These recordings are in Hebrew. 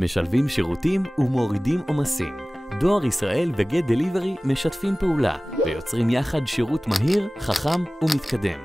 משלבים שירותים ומורידים עומסים. דואר ישראל וגט דליברי משתפים פעולה ויוצרים יחד שירות מהיר, חכם ומתקדם.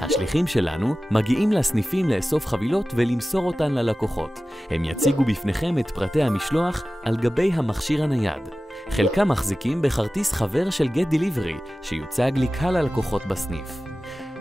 השליחים שלנו מגיעים לסניפים לאסוף חבילות ולמסור אותן ללקוחות. הם יציגו בפניכם את פרטי המשלוח על גבי המכשיר הנייד. חלקם מחזיקים בכרטיס חבר של גט דליברי שיוצג לקהל הלקוחות בסניף.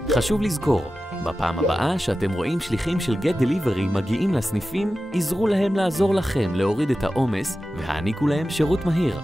חשוב לזכור, בפעם הבאה שאתם רואים שליחים של גט דליברי מגיעים לסניפים, עזרו להם לעזור לכם להוריד את העומס והעניקו להם שירות מהיר.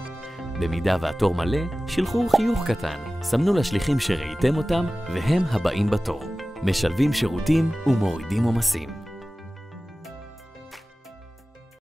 במידה והתור מלא, שילחו חיוך קטן, סמנו לשליחים שראיתם אותם והם הבאים בתור. משלבים שירותים ומורידים עומסים.